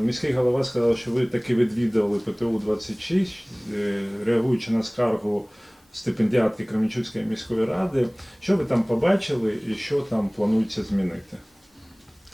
Міський голова сказав, що ви таки відвідали ПТУ-26, е, реагуючи на скаргу стипендіатки Кременчуцької міської ради. Що ви там побачили і що там планується змінити?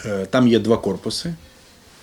Е, Там є два корпуси,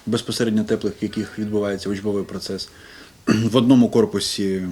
безпосередньо теплих, в яких відбувається учбовий процес. В одному корпусі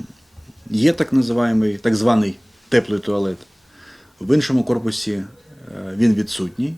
є так називаємий, так званий теплий туалет, в іншому корпусі е, він відсутній,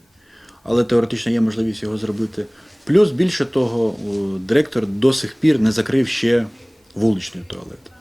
але теоретично є можливість його зробити. Плюс, більше того, директор до сих пір не закрив ще вуличний туалет,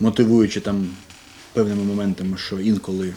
мотивуючи там певними моментами, що інколи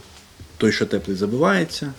той, що теплий, забивається,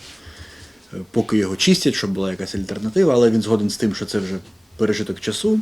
е, поки його чистять, щоб була якась альтернатива, але він згоден з тим, що це вже пережиток часу.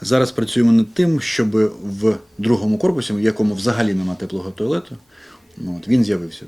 Зараз працюємо над тим, щоб в другому корпусі, в якому взагалі нема теплого туалету, ну, от, він з'явився.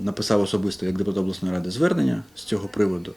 Написав особисто як депутат обласної ради звернення з цього приводу.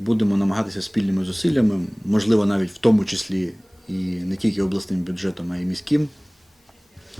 Будемо намагатися спільними зусиллями, можливо, навіть в тому числі і не тільки обласним бюджетом, а й міським,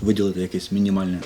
виділити якусь мінімальну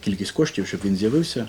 кількість коштів, щоб він з'явився,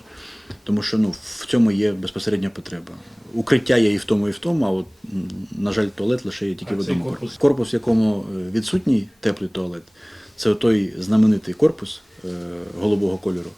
тому що ну, в цьому є безпосередня потреба. Укриття є і в тому, і в тому, а от, на жаль, туалет лише є тільки А в одному корпус? корпусі. Корпус, в якому е, відсутній теплий туалет, це той знаменитий корпус е, голубого кольору,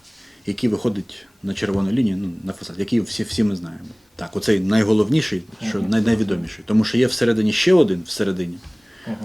який виходить на червону лінію, ну, на фасад, який всі, всі ми знаємо. Так, оцей найголовніший, що най, найвідоміший. Тому що є всередині ще один всередині.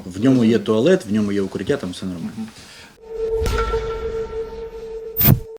В ньому є туалет, в ньому є укриття, там все нормально.